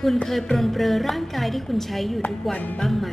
คุณเคยปรนเปรอร่างกายที่คุณใช้อยู่ทุกวันบ้างไหม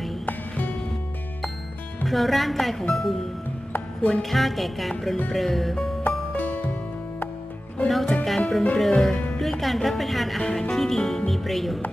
เพราะร่างกายของคุณควรค่าแก่การปรนเปรอนอกจากการปรนเปรอด้วยการรับประทานอาหารที่ดีมีประโยชน์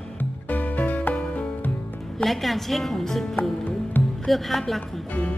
และการใช้ของสุดหรูเพื่อภาพลักษณ์ของคุณ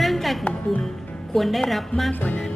ร่างกายของคุณควรได้รับมากกว่านั้น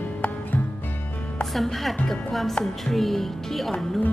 สัมผัสกับความสุนทรีที่อ่อนนุ่ม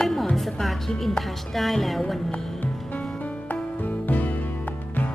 ด้วยหมอนสปาคิปอินทัชได้แล้ววันนี้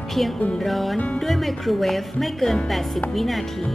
เพียงอุ่นร้อนด้วยไมโครเวฟไม่เกิน 80 วินาที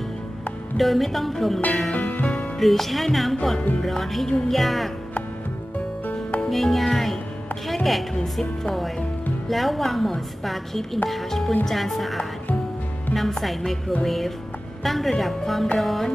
โดยไม่ต้องพรมน้ำหรือแช่น้ำก่อนอุ่นร้อนให้ยุ่งยาก ง่ายๆ แค่แกะถุงซิปฟอยล์แล้ววางหมอนสปาคิปอินทัชบนจานสะอาดนำใส่ไมโครเวฟตั้งระดับความร้อน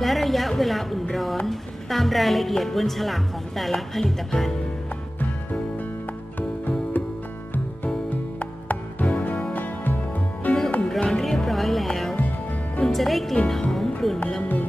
และระยะเวลาอุ่นร้อน ตามรายละเอียดบนฉลากของแต่ละผลิตภัณฑ์ เมื่ออุ่นร้อนเรียบร้อยแล้ว คุณจะได้กลิ่นหอมกลุ่นละมุน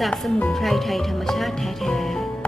จากสมุนไพรไทยธรรมชาติแท้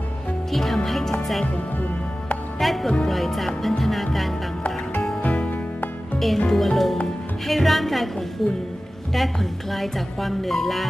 ๆ ที่ทำให้จิตใจของคุณ ได้ปลดปล่อยจากพันธนาการต่างๆ เอนตัวลงให้ร่างกายของคุณได้ผ่อนคลายจากความเหนื่อยล้า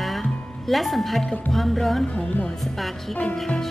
และสัมผัสกับความร้อนของหมอนสปาคีเป็นทัช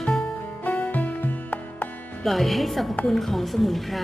ปล่อยให้สรรพคุณของสมุนไพร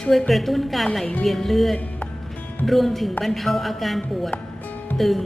ช่วยกระตุ้นการไหลเวียนเลือด รวมถึงบรรเทาอาการปวด ตึง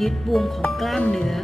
ยึดบวมของกล้ามเนื้อ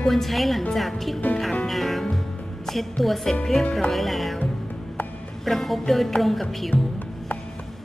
ควรใช้หลังจากที่คุณอาบน้ำเช็ดตัวเสร็จเรียบร้อยแล้ว ประคบโดยตรงกับผิว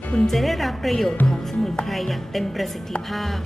คุณจะได้รับประโยชน์ของสมุนไพรอย่างเต็มประสิทธิภาพ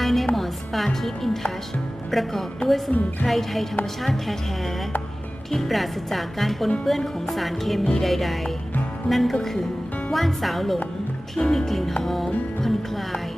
ภายในหมอนสปาคีปอินทัชประกอบด้วยสมุนไพรไทยธรรมชาติแท้ๆ ที่ปราศจากการปนเปื้อนของสารเคมีใด ๆ นั่นก็คือ ว่านสาวหลงที่มีกลิ่นหอมผ่อนคลาย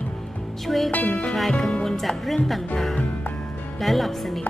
ช่วยคุณคลายกังวลจากเรื่องต่างๆ และหลับสนิท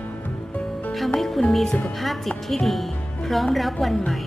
ทำให้คุณมีสุขภาพจิตที่ดี พร้อมรับวันใหม่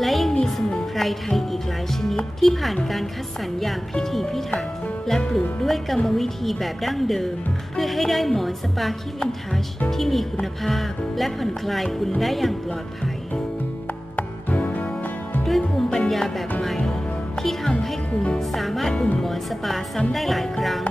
และยังมีสมุนไพรไทยอีกหลายชนิดที่ผ่านการคัดสรรอย่างพิถีพิถัน และปลูกด้วยกรรมวิธีแบบดั้งเดิม เพื่อให้ได้หมอนสปาคิปอินทัชที่มีคุณภาพ และผ่อนคลายคุณได้อย่างปลอดภัย ด้วยภูมิปัญญาแบบใหม่ ที่ทำให้คุณสามารถอุ่นหมอนสปาซ้ำได้หลายครั้ง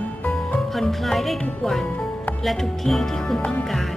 ผ่อนคลายได้ทุกวัน และทุกที่ที่คุณต้องการ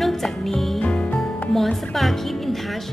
นอกจากนี้ หมอนสปาคีปอินทัช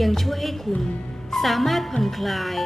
ยังช่วยให้คุณ สามารถผ่อนคลาย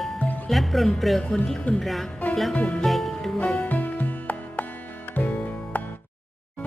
และปรนเปรอคนที่คุณรักและห่วงใยอีกด้วย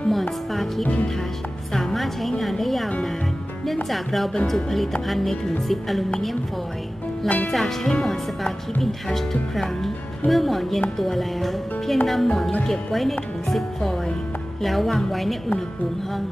หมอนสปาคีปอินทัชสามารถใช้งานได้ยาวนาน เนื่องจากเราบรรจุผลิตภัณฑ์ในถุงซิปอลูมิเนียมฟอยล์หลังจากใช้หมอนสปาคีปอินทัชทุกครั้ง เมื่อหมอนเย็นตัวแล้ว เพียงนำหมอนมาเก็บไว้ในถุงซิปฟอยล์แล้ววางไว้ในอุณหภูมิห้อง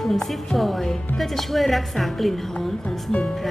ถุงซิปฟอยล์ก็จะช่วยรักษากลิ่นหอมของสมุนไพร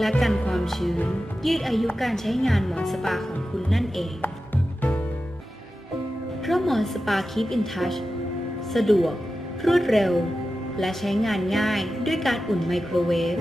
และกันความชื้น ยืดอายุการใช้งานหมอนสปาของคุณนั่นเอง เพราะหมอนสปาคีปอินทัชสะดวก รวดเร็ว และใช้งานง่ายด้วยการอุ่นไมโครเวฟ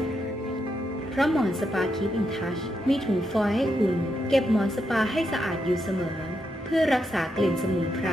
เพราะหมอนสปาคีปอินทัชมีถุงฟอยล์ให้คุณ เก็บหมอนสปาให้สะอาดอยู่เสมอ เพื่อรักษากลิ่นสมุนไพร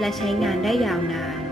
และใช้งานได้ยาวนาน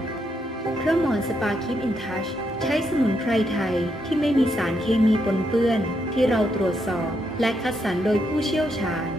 เพราะหมอนสปาคิปอินทัชใช้สมุนไพรไทยที่ไม่มีสารเคมีปนเปื้อนที่เราตรวจสอบและคัดสรรโดยผู้เชี่ยวชาญ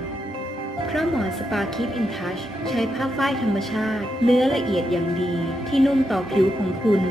เพราะหมอนสปาคิปอินทัชใช้ผ้าฝ้ายธรรมชาติ เนื้อละเอียดอย่างดีที่นุ่มต่อผิวของคุณ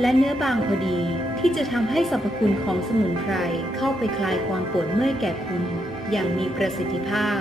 และเนื้อบางพอดีที่จะทำให้สรรพคุณของสมุนไพรเข้าไปคลายความปวดเมื่อยแก่คุณ อย่างมีประสิทธิภาพ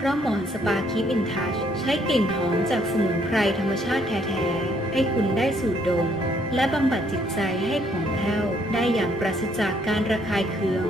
เพราะหมอนสปาคีปอินทัชใช้กลิ่นหอมจากสมุนไพรธรรมชาติแท้ๆ ให้คุณได้สูดดม และบำบัดจิตใจให้ผ่องแผ้วได้อย่างปราศจากการระคายเคือง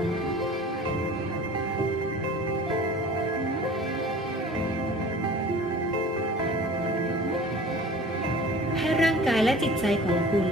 ให้ร่างกายและจิตใจของคุณ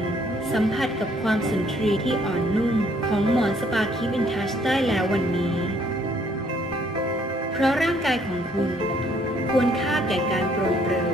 สัมผัสกับความสุนทรีที่อ่อนนุ่มของหมอนสปาคีปอินทัชได้แล้ววันนี้ เพราะร่างกายของคุณควรค่าแก่การโปรงเปรอ